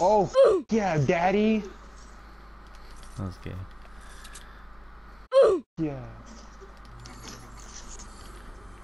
Oh, yeah, daddy. That was gay. Yeah.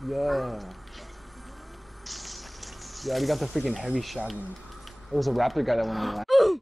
Yeah. Yeah, I already got the freaking heavy shotgun. It was a raptor guy that went on the line.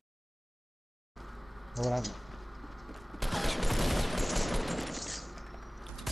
Oh, what happened?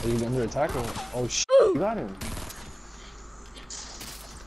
Are you under attack or? Oh sh! You got him.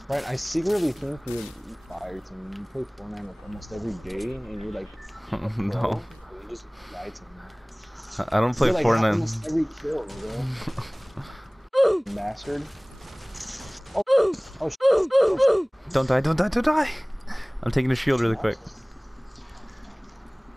Right, I secretly think you're fired to me. You play Fortnite like almost every day, and you're like, no. you just lied to me. I don't play You're like Fortnite. almost every kill, bro. Bastard. Oh, oh, oh, sh- oh sh- Don't die, don't die, don't die! I'm taking a shield really quick.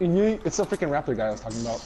And you, it's the freaking raptor guy I was talking about.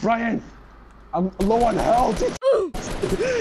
Brian, I'm low on health.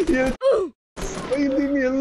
yeah. Why you leave me alone?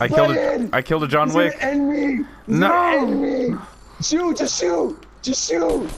No. I killed a, Brian! I killed a John He's Wick. end me. He's No! gonna end me. Shoot! Just shoot! Just shoot!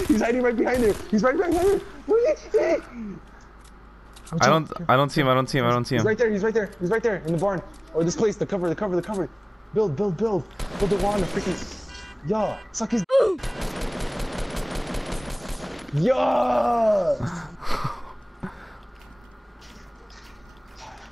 He's hiding right behind her. He's right behind her. I don't I don't see him, I don't see him, I don't see He's him. right there. He's right there. He's right there in the barn. Or this place. The cover. The cover. The cover. Build. Build. Build. Build the wall. The freaking. Yo. Suck his. Yo.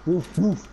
Move. Move.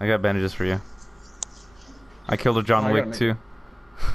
I got bandages for you. I killed a John Wick too.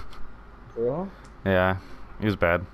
Bro. Yeah, he was bad.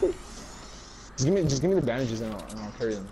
Just give me. Just give me the bandages and I'll, and I'll carry them.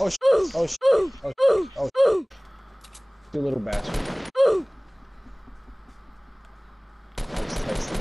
Oh sh. Oh sh. Oh sh. Oh sh. Oh, you little bastard. I was texting.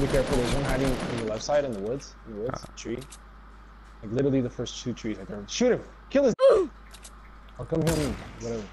Be careful, there's one hiding on the left side in the woods. In the woods, tree. Like literally the first two trees right there. Shoot him! Kill his I'll come heal me. Whatever.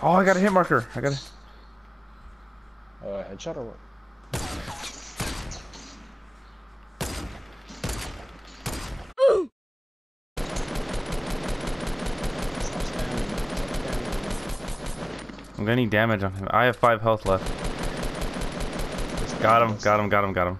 Oh, I got a hit marker. I got a... Uh headshot or what? Stop spamming. Stop I'm getting damage on him. I have five health left. Spamming. Got him, got him, got him, got him.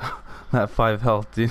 that five health, dude.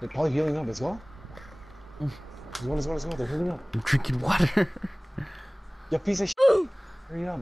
They're probably healing up. Let's go. Let's go, let's go, let's go. They're healing up. I'm drinking water. You piece of shit. Hurry up.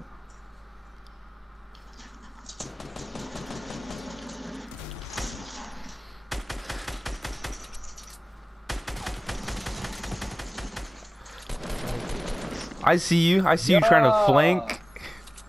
I see you. I see you trying to flank.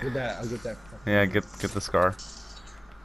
Get that. I'll get that. Yeah, get get the scar.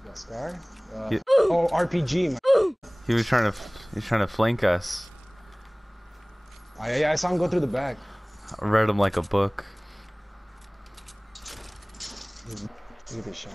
That scar. Uh, Yeah. Oh, RPG. Man. He was trying to he's trying to flank us. I, I, I saw him go through the back. I read him like a book. Look at this shot.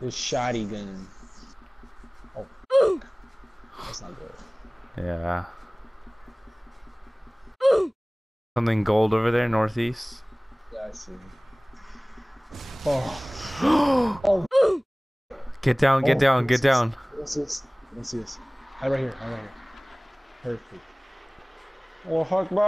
This shotty gun. Oh. That's not good. Yeah. Something gold over there, northeast. Yeah, I see. Oh. oh. Get down, get Oh, down, get down. What's this? What's this? Hide right here. Hide right here. Perfect. Oh, Akbar!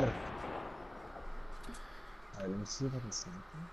Alright, let me see if I can snipe him.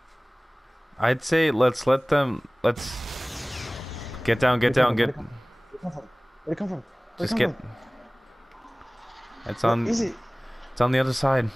I'd say let's let them let's get down, get down, get. Where'd it come from? Where'd it come from? Where'd just come get from? it's on is it? It's on the other side.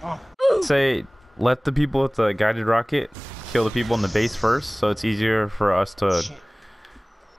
Oh, Say let the people with the guided rocket kill the people in the base first, so it's easier for us to shit.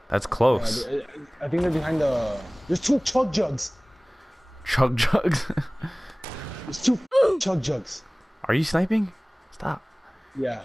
that's Yeah, close. I, I think they're behind the. There's two chug jugs. Chug jugs. There's two chug jugs. Are you sniping? Stop. Yeah.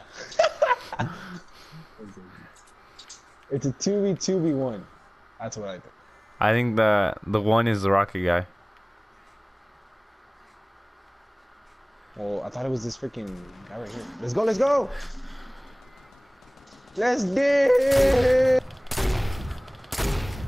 it's a 2v2v1. That's what I think. I think the the one is the rocket guy. Well, I thought it was this freaking guy right here. Let's go, let's go! Let's dig!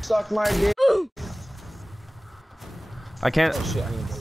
Suck my dick. I can't Oh shit, I need to go.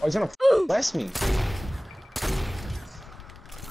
Oh, he's gonna bless me.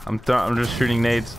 I'm th I'm just shooting nades.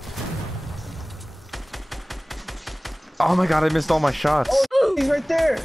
Oh my god, I missed all my shots. Oh, he's right there.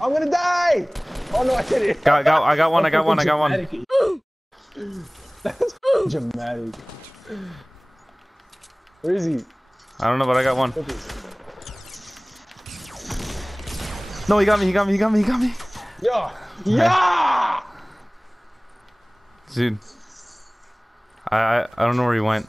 I'm gonna die! Oh no, I did it! Got, got, I got one. I got one. I got one. That's dramatic. Where is he? I don't know, but I got one. No, he got me. He got me. He got me. He got me. Yeah! Yeah! Dude. I, I, I don't know where he went.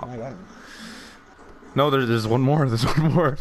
Oh my god. No, there, there's one more. There's one more.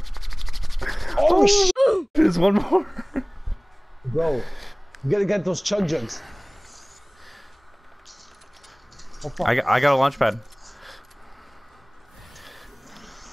Oh, sh! There's one more. Bro, you gotta get those chug jugs. Oh. I, got- I got a launch pad.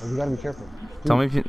Oh, you gotta be careful. Tell me if you.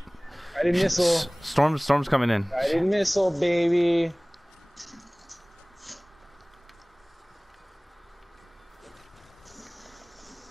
Guided missile. Storm, storm's coming in. Guided missile, baby.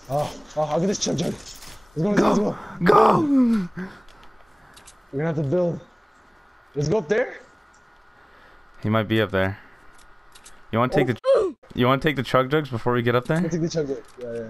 Oh, oh, I'll get this chug jug. Let's go, let's go, let's go. Go! We're gonna have to build. Let's go up there. He might be up there. You want to take the oh. you want to take the chug jugs before we get up there? Let's take the chug jug. Yeah, yeah.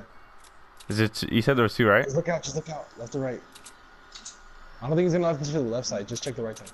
Is it? You said there was two, right? Just look out, just look out. Left or right. I don't think he's gonna have to the left side. Just check the right side.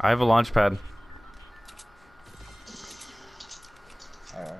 I have a launch pad. Alright.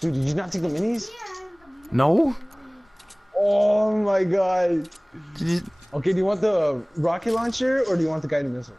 Dude, did you not take the minis? No. Oh my god. Did you, Okay, do you want the rocket launcher or do you want the guided missile?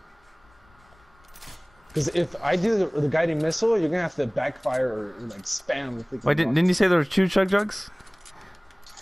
Because if I do the, the guided missile, you're gonna have to backfire or, like spam. the wait, didn't, didn't you say there were two chug jugs?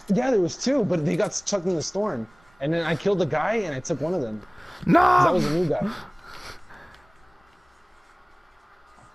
Yeah, there was two, but they got chucked in the storm. And then I killed the guy and I took one of them. No. That was a new guy.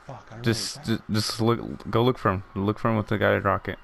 Fuck, I Just, just, just look, go look for him. Look for him with the guided rocket.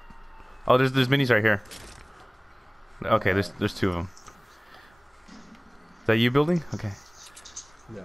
Oh, there's, there's minis right here. Okay, there's, there's two of them. Is that you building? Okay. Yeah.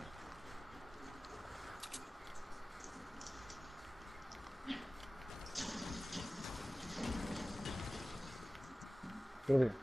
Get over here.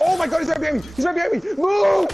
Oh my god, he's right behind me! He's right behind me! Move!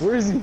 Where is he?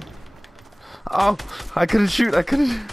Oh, I couldn't shoot. I couldn't.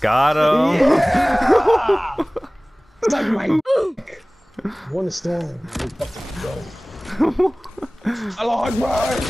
Got him. Yeah! Suck my dick! Won the storm. Let's fucking go. Allah Akbar!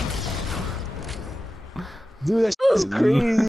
Dude, that shit is crazy.